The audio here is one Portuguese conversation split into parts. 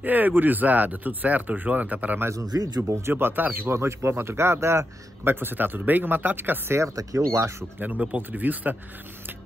E aí, gurizada, tudo certo? Jonathan para mais um vídeo. Bom dia, boa tarde, boa noite, boa madrugada. Como é que você tá? Tudo bem? Uma tática certa que eu acho, né, no meu ponto de vista,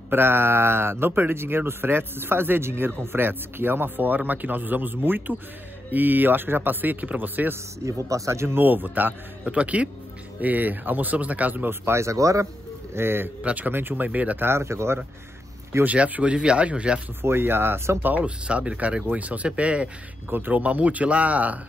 para não perder dinheiro nos fretes, fazer dinheiro com fretes, que é uma forma que nós usamos muito e eu acho que eu já passei aqui para vocês e vou passar de novo, tá? Eu tô aqui, eh, almoçamos na casa dos meus pais agora, é, praticamente uma e meia da tarde agora. E o Jefferson chegou de viagem, o Jefferson foi a São Paulo, você sabe, ele carregou em São Cepé, encontrou o Mamute lá,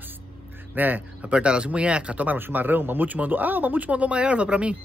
né, apertaram as munhecas, tomaram um chimarrão, o Mamute mandou, ah, o Mamute mandou uma erva pra mim,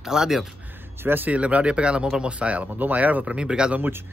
tá lá dentro. Se tivesse lembrado, eu ia pegar na mão pra mostrar ela, mandou uma erva pra mim, obrigado Mamute.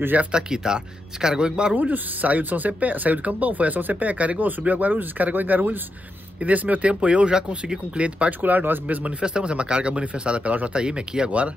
E o Jeff tá aqui, tá? Descarregou em Guarulhos, saiu de São Cepé, saiu de Campão, foi a São Cepé, carregou, subiu a Guarulhos, descarregou em Guarulhos. E nesse meu tempo eu já consegui com um cliente particular, nós mesmos manifestamos, é uma carga manifestada pela JM aqui agora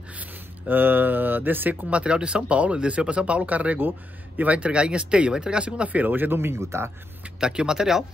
uh, descer com material de São Paulo. Ele desceu para São Paulo, carregou e vai entregar em Esteio. Vai entregar segunda-feira, hoje é domingo, tá? Tá aqui o material.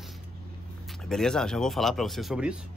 Beleza? Já vou falar para você sobre isso.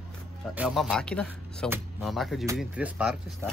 É uma máquina, são uma máquina dividida em três partes, tá?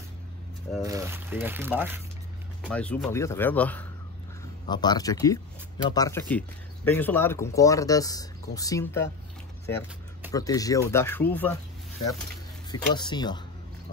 Uh, tem aqui embaixo, mais uma ali, tá vendo? Ó? Uma parte aqui e uma parte aqui. Bem isolado, com cordas, com cinta, certo? Protegeu da chuva, certo? Ficou assim, ó.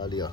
Ali, ó.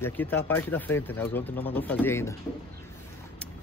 E aqui tá a parte da frente, né? O João não mandou fazer ainda.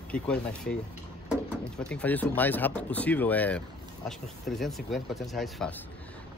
Que coisa mais feia. A gente vai ter que fazer isso o mais rápido possível. É, acho que uns 350, 400 reais fácil.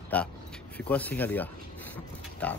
Tá. Ficou assim ali, ó. Tá.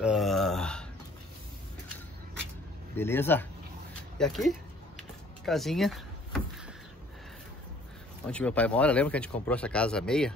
Uh... Beleza? E aqui, casinha. Onde meu pai mora. Lembra que a gente comprou essa casa meia?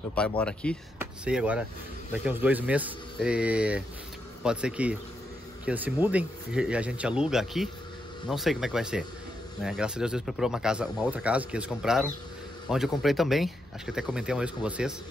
Meu pai mora aqui. Sei agora, daqui a uns dois meses. Eh pode ser que, que eles se mudem e a gente aluga aqui. Não sei como é que vai ser. Né? Graças a Deus, Deus preparou uma casa, uma outra casa que eles compraram, onde eu comprei também. Acho que até comentei uma vez com vocês.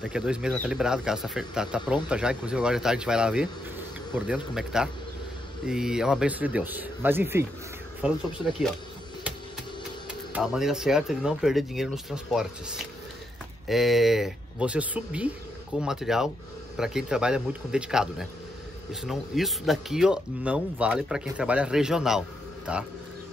Daqui a dois meses vai estar liberado, a casa tá, tá, tá pronta já. Inclusive agora de tarde a gente vai lá ver por dentro como é que tá. E é uma bênção de Deus. Mas enfim, falando sobre isso daqui, ó. A maneira certa de não perder dinheiro nos transportes é você subir com o material para quem trabalha muito com dedicado, né? Isso, não, isso daqui ó, não vale para quem trabalha regional, tá?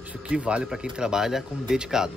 Isso aqui vale para quem trabalha com dedicado.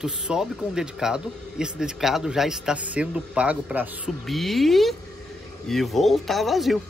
Tu sobe com dedicado, esse dedicado já está sendo pago para subir e voltar vazio.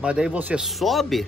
Mas daí você sobe,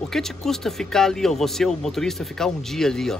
o que te custa ficar ali, ó, você o motorista ficar um dia ali, ó,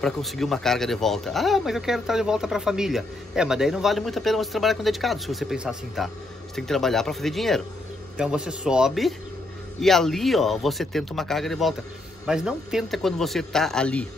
para conseguir uma carga de volta? Ah, mas eu quero estar de volta para a família. É, mas daí não vale muito a pena você trabalhar com dedicado, se você pensar assim, tá? Você tem que trabalhar para fazer dinheiro. Então você sobe e ali, ó, você tenta uma carga de volta. Mas não tenta quando você tá ali.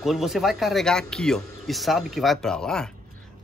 Quando você vai carregar aqui, ó, e sabe que vai para lá,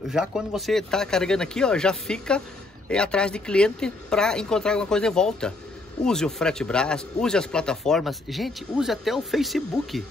já quando você tá carregando aqui, ó, já fica é, atrás de cliente para encontrar alguma coisa de volta. Use o frete braço, use as plataformas. Gente, use até o Facebook.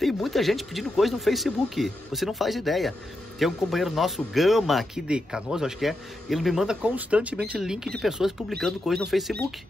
Tem muita gente pedindo coisa no Facebook. Você não faz ideia. Tem um companheiro nosso, Gama, aqui de Canoas, acho que é. Ele me manda constantemente link de pessoas publicando coisas no Facebook.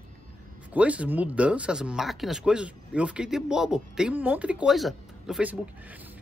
Coisas, mudanças, máquinas, coisas. Eu fiquei de bobo. Tem um monte de coisa no Facebook.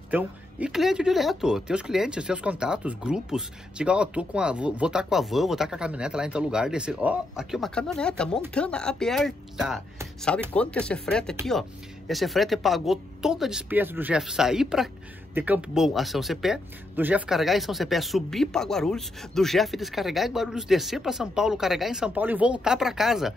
Então, e cliente direto, teus clientes, teus contatos, grupos, diga, ó, tô com a, vou estar tá com a van, vou estar tá com a caminhonete lá em tal lugar, descer, ó, aqui uma caminhoneta, montana aberta, sabe quanto esse frete aqui, ó, esse frete pagou toda a despesa do Jeff sair para de Campo Bom a São Cepé, do Jeff carregar em São Cepé, subir para Guarulhos, do Jeff descarregar em Guarulhos, descer para São Paulo, carregar em São Paulo e voltar para casa.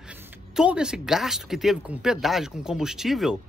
Todo esse gasto que teve com pedágio, com combustível,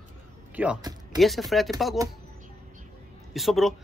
aqui ó, esse frete pagou. E sobrou.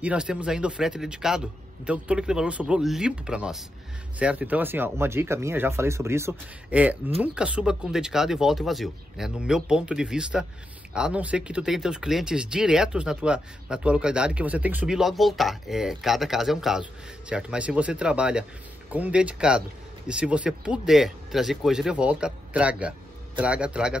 E nós temos ainda o frete dedicado. Então todo aquele valor sobrou limpo para nós, certo? Então assim, ó, uma dica minha, já falei sobre isso, é nunca suba com dedicado e volte vazio. Né? No meu ponto de vista, a não ser que tu tenha teus clientes diretos na tua, na tua localidade, que você tem que subir logo voltar. É, cada caso é um caso, certo? Mas se você trabalha com dedicado e se você puder trazer coisa de volta, traga. Traga, traga,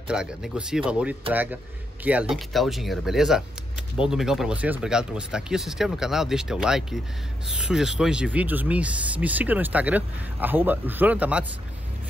traga. Negocie valor e traga, que é ali que está o dinheiro, beleza? Bom domingão para vocês, obrigado por você estar aqui. Se inscreva no canal, deixe teu like, sugestões de vídeos, me, me siga no Instagram, arroba Jonathan Matos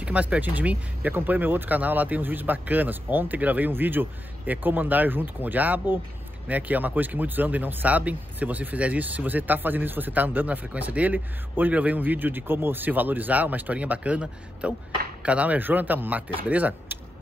fique mais pertinho de mim e acompanhe meu outro canal, lá tem uns vídeos bacanas. Ontem gravei um vídeo é, como andar junto com o diabo, né, que é uma coisa que muitos andam e não sabem. Se você fizer isso, se você está fazendo isso, você está andando na frequência dele. Hoje gravei um vídeo de como se valorizar, uma historinha bacana. Então, o canal é Jonathan Mates, beleza?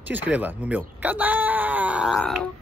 Se inscreva no meu canal!